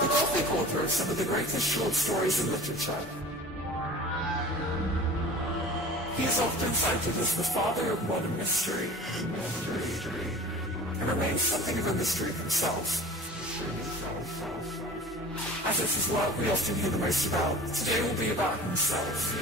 the Gothic author of some of the greatest short stories in literature. He is often cited as the father of modern mystery, and remains something of a mystery himself. As it's his work we often hear the most about, today will be about himself.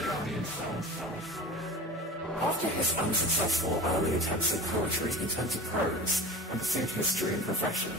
After his unsuccessful early attempts at poetry, he turned to prose and pursued history and profession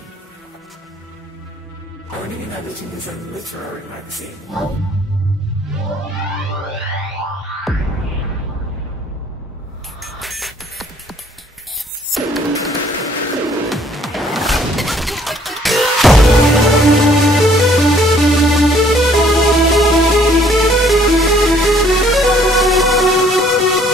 owning and editing his own literary magazine.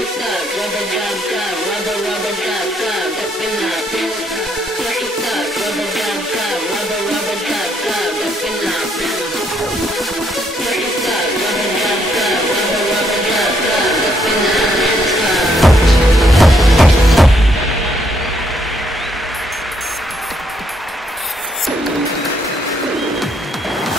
It up, rubber rubber rubber dub dub, up in pants. Suck it up, rubber dub dub,